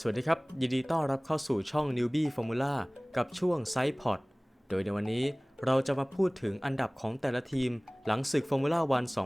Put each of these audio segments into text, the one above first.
สวัสดีครับ ยินดีต้อนรับเข้าสู่ช่อง Newbie Formula กับช่วง s i d e p o d โดยในวันนี้เราจะมาพูดถึงอันดับของแต่ละทีม หลังศึก Formula 1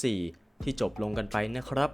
2024 ที่จบลงกันไปนะครับ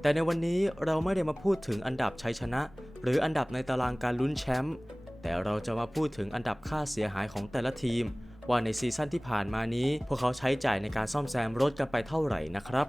แต่ในวันนี้เราไม่ได้มาพูดถึงอันดับชัยชนะ หรืออันดับในตารางการลุ้นแชมป์แต่เราจะมาพูดถึงอันดับค่าเสียหายของแต่ละทีม ว่าในซีซั่นที่ผ่านมานี้ พวกเขาใช้จ่ายในการซ่อมแซมรถกันไปเท่าไหร่นะครับ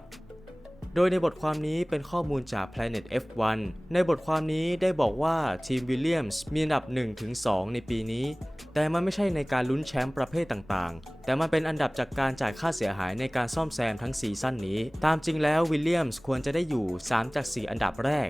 โดยในบทความนี้เป็นข้อมูลจาก Planet F1 ในบทความนี้ได้บอกว่าทีมวิลเลียมส์มีอันดับ 1-2 ในปีนี้ แต่มันไม่ใช่ในการลุ้นแชมป์ประเภทต่างๆ แต่มันเป็นอันดับจากการจ่ายค่าเสียหายในการซ่อมแซมทั้งซีซั่นนี้ ตามจริงแล้ววิลเลียมส์ควรจะได้อยู่ 3 จาก 4 อันดับแรก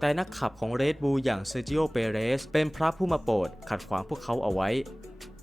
แต่นักขับของ Red Bull อย่างเซอร์จิโอ เปเรส เป็นพระผู้มาโปรดขัดขวางพวกเขาเอาไว้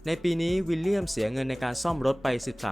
ในปีนี้วิลเลียมเสียเงินในการซ่อมรถไป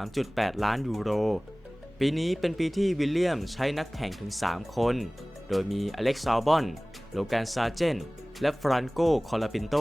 13.8 ล้านยูโร ปีนี้เป็นปีที่วิลเลียมใช้นักแข่งถึง 3 คน โดยมีอเล็กซ์ซาบอน โลแกนซาเจน และฟรานโกคอลาปินโต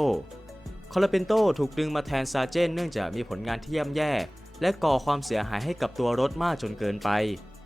คอลาปินโตถูกดึงมาแทนซาเจนเนื่องจากมีผลงานที่ย่ำแย่ และก่อความเสียหายให้กับตัวรถมากจนเกินไป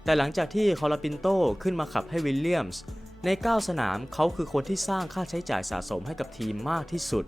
แต่หลังจากที่คอลาปินโตขึ้นมาขับให้วิลเลียมส์ใน 9 สนามเขาคือคนที่สร้างค่าใช้จ่ายสะสมให้กับทีมมากที่สุด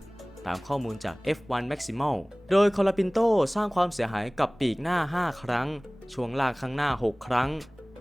ตามข้อมูลจาก F1 Maximal โดยคอลาปินโตสร้างความเสียหายกับปีกหน้า 5 ครั้ง ช่วงล่างข้างหน้า 6 ครั้ง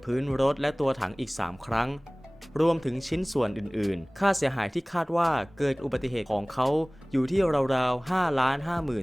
พื้นรถและตัวถังอีก 3 ครั้ง รวมถึงชิ้นส่วนอื่นๆ ค่าเสียหายที่คาดว่าเกิดอุบัติเหตุของเขาอยู่ที่ราวๆ5ล้าน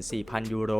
54,000 ยูโร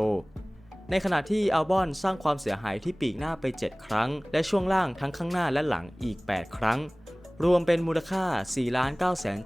ในขณะที่อัลบอนสร้างความเสียหายที่ปีกหน้าไป 7 ครั้ง และช่วงล่างทั้งข้างหน้าและหลังอีก 8 ครั้ง รวมเป็นมูลค่า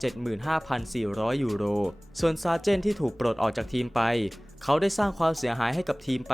4,975,400 ยูโร ส่วนซาเจนที่ถูกปลดออกจากทีมไป เขาได้สร้างความเสียหายให้กับทีมไป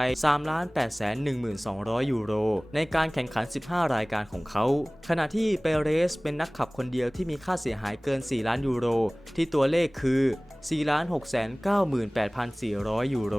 3,812,200 ยูโร ในการแข่งขัน 15 รายการของเขา ขณะที่เปเรสเป็นนักขับคนเดียวที่มีค่าเสียหายเกิน 4 ล้านยูโร ที่ตัวเลขคือ 4,698,400 ยูโร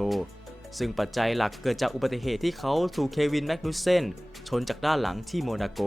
ซึ่งปัจจัยหลักเกิดจากอุบัติเหตุที่เขาถูกเควินแมกนุสเซนชนจากด้านหลังที่โมนาโก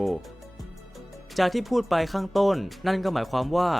จากที่พูดไปข้างต้น นั่นก็หมายความว่า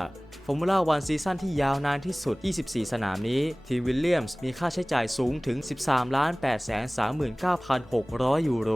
ฟอร์มูล่าวันซีซั่นที่ยาวนานที่สุด 24 สนามนี้ ทีมวิลเลียมส์มีค่าใช้จ่ายสูงถึง 13 8 3 9 6 0 0 ยูโร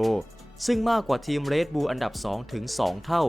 ซึ่งมากกว่าทีมเรดบูลอันดับ 2 ถึง 2 เท่า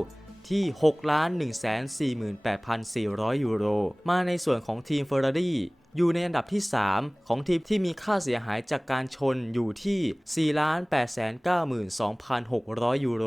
ที่ 6 1 4 8 4 0 0 ยูโร มาในส่วนของทีมเฟอร์รารี่อยู่ในอันดับที่ 3 ของทีมที่มีค่าเสียหายจากการชนอยู่ที่ 4 8 9 2 6 0 0 ยูโร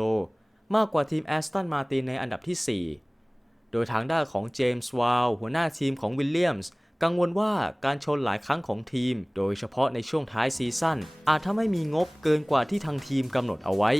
มากกว่าทีมแอสตันมาตินในอันดับที่ 4 โดยทางด้านของเจมส์วาลหัวหน้าทีมของวิลเลียมส์กังวลว่าการชนหลายครั้งของทีม โดยเฉพาะในช่วงท้ายซีซั่นอาจทำให้มีงบเกินกว่าที่ทางทีมกำหนดเอาไว้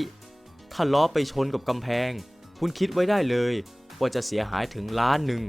ถ้าล้อไปชนกับกำแพง คุณคิดไว้ได้เลย ว่าจะเสียหายถึงล้านหนึ่ง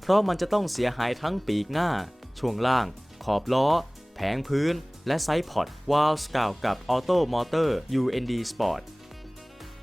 เพราะมันจะต้องเสียหายทั้งปีกหน้า ช่วงล่าง ขอบล้อ แผงพื้น และไซด์พอร์ตวาลสกาวกับออโต้มอเตอร์ UND Sport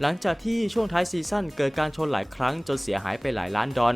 หลังจากที่ช่วงท้ายซีซั่นเกิดการชนหลายครั้งจนเสียหายไปหลายล้านดอล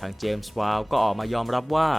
ทางเจมส์วาลก็ออกมายอมรับว่า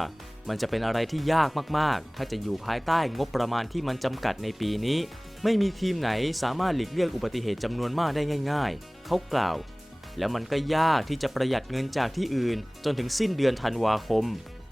มันจะเป็นอะไรที่ยากมากๆ ถ้าจะอยู่ภายใต้งบประมาณที่มันจำกัดในปีนี้ ไม่มีทีมไหนสามารถหลีกเลี่ยงอุบัติเหตุจำนวนมากได้ง่าย ๆ เขากล่าว แล้วมันก็ยากที่จะประหยัดเงินจากที่อื่น จนถึงสิ้นเดือนธันวาคม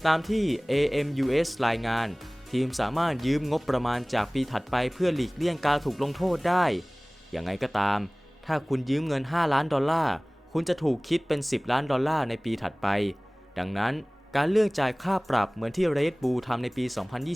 ตามที่ AMUS รายงาน ทีมสามารถยืมงบประมาณจากปีถัดไปเพื่อหลีกเลี่ยงการถูกลงโทษได้ อย่างไงก็ตาม ถ้าคุณยืมเงิน 5 ล้านดอลลาร์ คุณจะถูกคิดเป็น 10 ล้านดอลลาร์ในปีถัดไป ดังนั้นการเลือกจ่ายค่าปรับเหมือนที่ Red Bull ทำในปี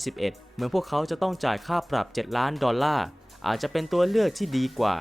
2021 เหมือนพวกเขาจะต้องจ่ายค่าปรับ 7 ล้านดอลลาร์ อาจจะเป็นตัวเลือกที่ดีกว่า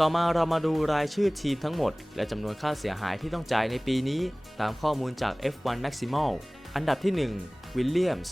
ต่อมาเรามาดูรายชื่อทีมทั้งหมด และจำนวนค่าเสียหายที่ต้องจ่ายในปีนี้ ตามข้อมูลจาก F1 Maximal อันดับที่1 Williams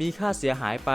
มีค่าเสียหายไป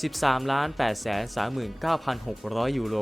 13 8 3 9 6 0 0 ยูโร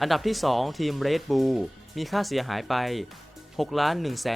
อันดับที่ 2 ทีม Red Bull มีค่าเสียหายไป 6 1 4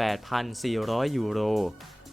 8 4 0 0 ยูโร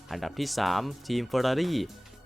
อันดับที่ 3 ทีม Ferrari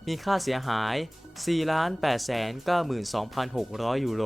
มีค่าเสียหาย 4 8 9 2 6 0 0 ยูโร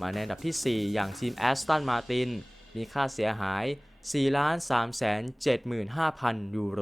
มาในอันดับที่ 4 อย่างทีม Aston Martin มีค่าเสียหาย 4 3 7 5 0 0 0 ยูโร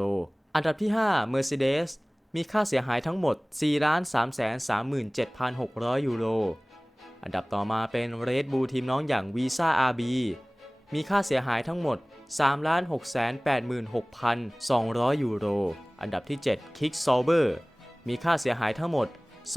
อันดับที่ 5 Mercedes มีค่าเสียหายทั้งหมด 4 3 3 7 6 0 0 ยูโร อันดับต่อมาเป็น Red Bull ทีมน้องอย่าง Visa RB มีค่าเสียหายทั้งหมด 3 6 8 6 2 0 0 ยูโร อันดับที่ 7 Kick Sauber มีค่าเสียหายทั้งหมด 2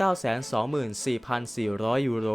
9 2 4 4 0 0 ยูโร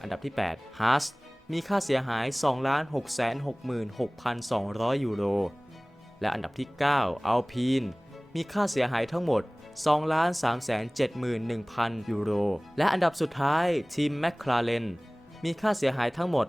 อันดับที่ 8 h a s มีค่าเสียหาย 2 6 6 6 2 0 0 ยูโร และอันดับที่9อัลพีนมีค่าเสียหายทั้งหมด 2,371,000 ยูโร และอันดับสุดท้ายทีมแมคลาเรนมีค่าเสียหายทั้งหมด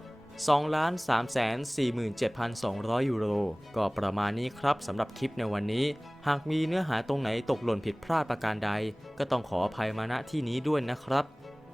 2,347,200 ยูโร ก็ประมาณนี้ครับสำหรับคลิปในวันนี้ หากมีเนื้อหาตรงไหนตกหล่นผิดพลาดประการใด ก็ต้องขออภัยมาณที่นี้ด้วยนะครับ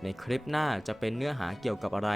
ในคลิปหน้าจะเป็นเนื้อหาเกี่ยวกับอะไร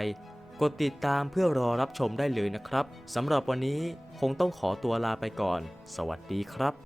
กดติดตามเพื่อรอรับชมได้เลยนะครับสำหรับวันนี้คงต้องขอตัวลาไปก่อน สวัสดีครับ